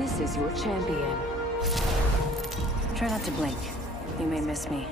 This is your champion. Try not to blink. You may miss me.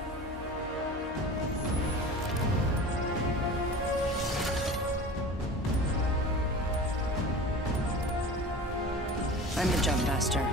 I'm the jump master.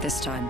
This time.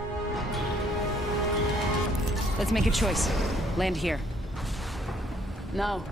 Let's make a choice. Land here. No.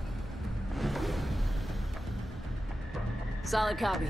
Solid copy.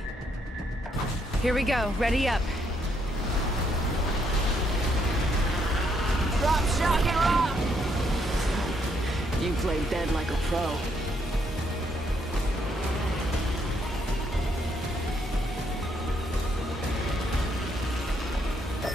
Here we go. Ready up. Shock, and rock! You play dead like a pro.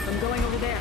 I'm going over there.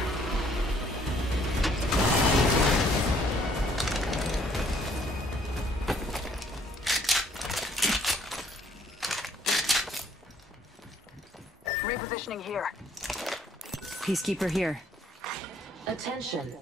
Repositioning here. Peacekeeper here. Attention.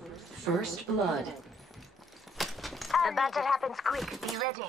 First blood. The battle happens quick. Be ready.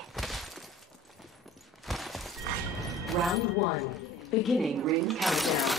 Round one. Beginning ring countdown.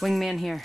Wingman here.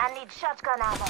I need shotgun ammo.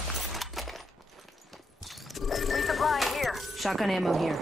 Resupplying here. Shotgun ammo here.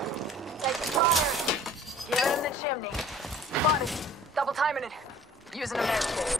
Take fire. Give it in the chimney. Spotted. Double timing it. Using a med kit.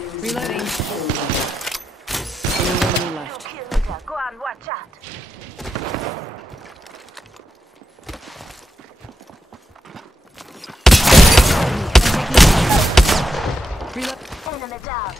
Reloading. Only one You left. kill leader. Go on, watch out. Reload. Enemy down.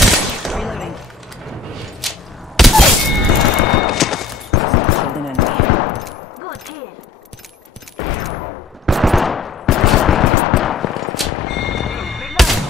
Reloading. Killed an enemy. Good kill. Reload.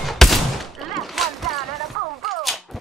Left one down and a boom boom.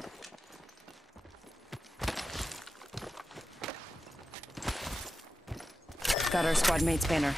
Got our squad mate's banner.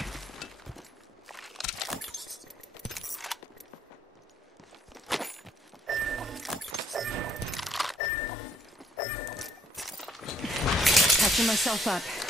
Patching myself up.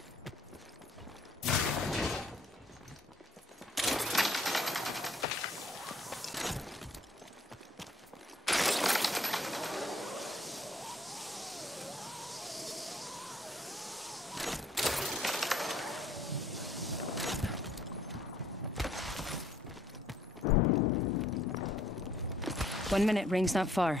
One minute, ring's not far.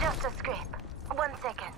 Just a scrape. One second.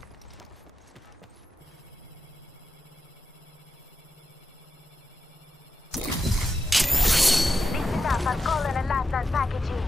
Listen up, I'm calling a lifeline package in.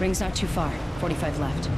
Ring's not too far. 45 left.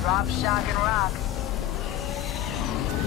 Drop, shock, and rock.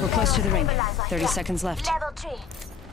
We're close to the ring. 30 seconds left. Level 3.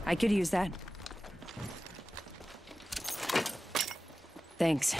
I could use that. Thanks.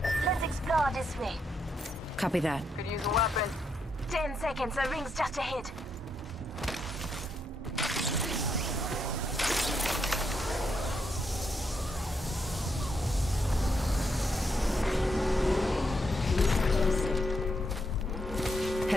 Let's explore this way. Copy that. Could use a weapon. 10 seconds, the ring's just ahead.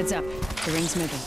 Heads up. The ring's moving.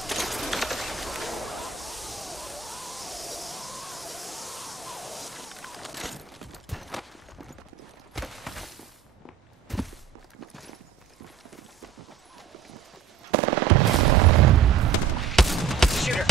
Shooter.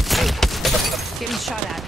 Getting shot at.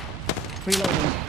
Reloading.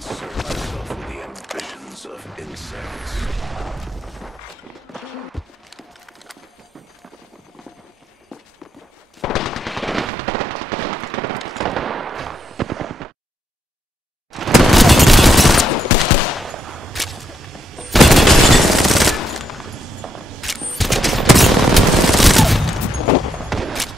concern myself with the ambitions of insects.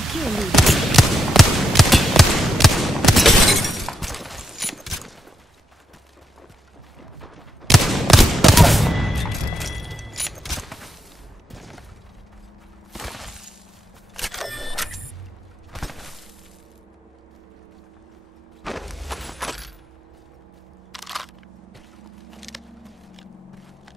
securely.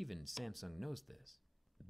Even Samsung knows this.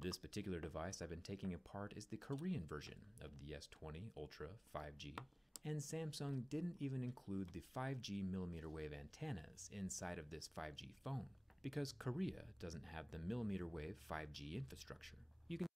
This particular device I've been taking apart is the Korean version of the S20 Ultra 5G, and Samsung didn't even include the 5G millimeter wave antennas inside of this 5G phone because Korea doesn't have the millimeter wave 5G infrastructure. You can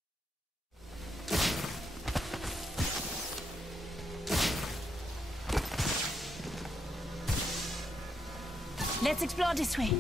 Let's explore this way.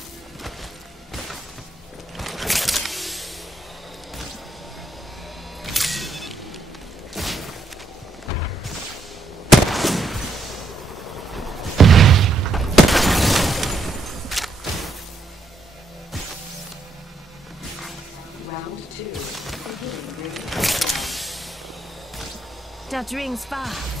That rings far.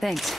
Thanks.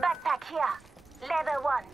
Backpack here. Level one.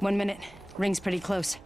One minute. Ring's pretty close.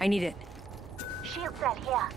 I need it. Shield cell here.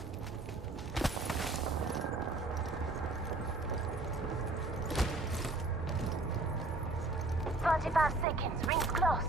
Forty-five seconds. Rings close.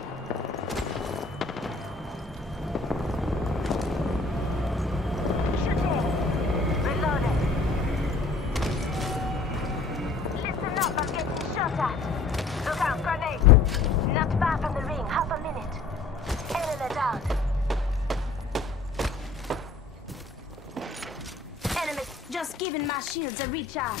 Just giving my shields a recharge.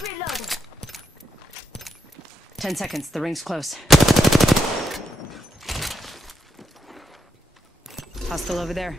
Reloading. Ten seconds. The ring's close. Hostile over there.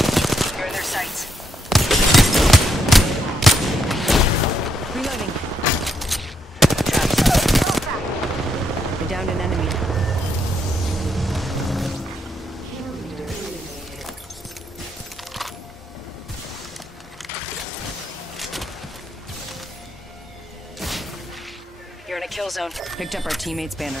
Zone. Picked up our teammate's banner.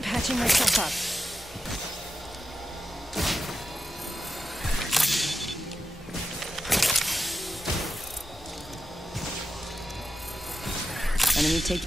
Patching myself up. Enemy take.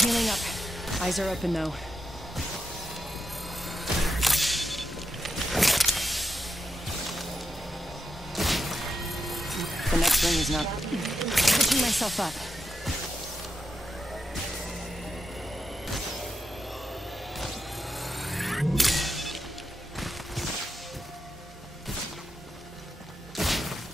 Healing up. Eyes are open though. Is not. Pitching myself up.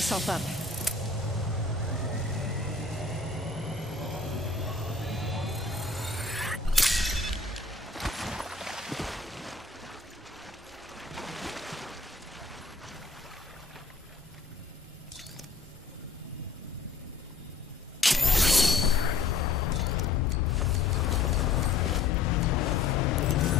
Myself up.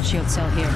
Shield cell here.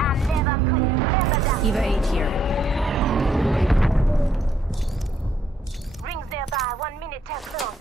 I never quit, never die. Eva 8 here. Rings nearby, one minute till close.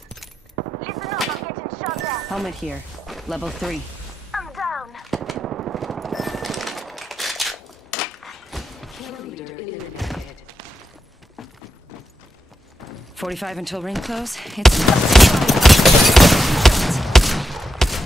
Listen up, I'm getting shot at. Helmet here. Level 3. I'm down. Forty-five until ring close. It's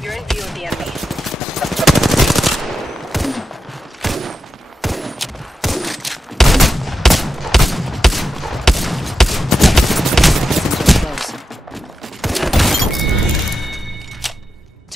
You're in view of the enemy.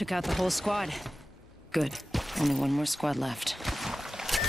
Took out the whole squad. Good. Only one more squad left.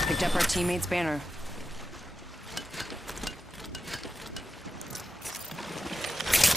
Picked up our teammate's banner.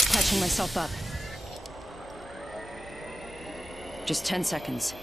Catching myself up. Just 10 seconds.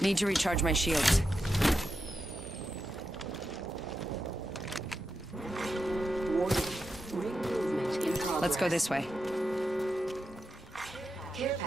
Need to recharge my shields. Let's go this way.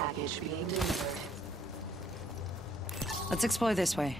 Package being delivered. Let's explore this way.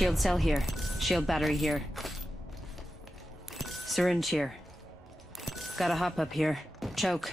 Shield cell here. Shield battery here. Syringe here. Gotta hop up here. Choke.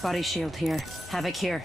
Body shield here. Havoc here.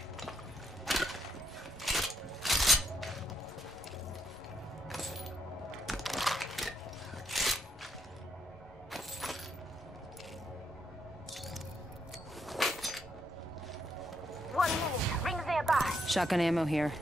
Shotgun ammo here.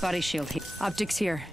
Body shield here. Optics here.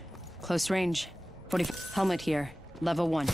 Close range. 40. Helmet here. Level 1.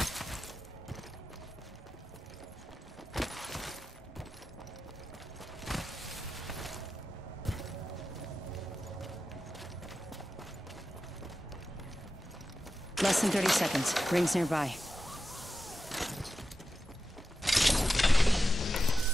Less than 30 seconds. Rings nearby.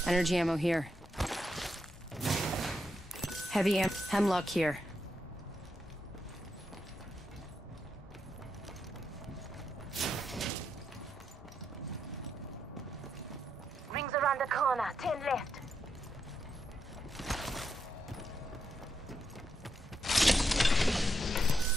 Energy ammo here. Heavy am Hemlok here. Rings around the corner, ten left.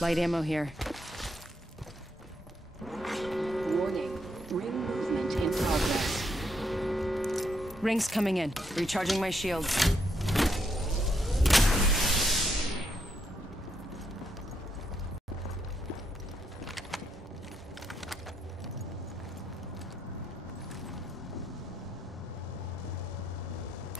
Light ammo here. Rings coming in. Recharging my shields.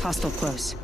Hostile close.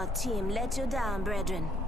Your team let you down, brethren.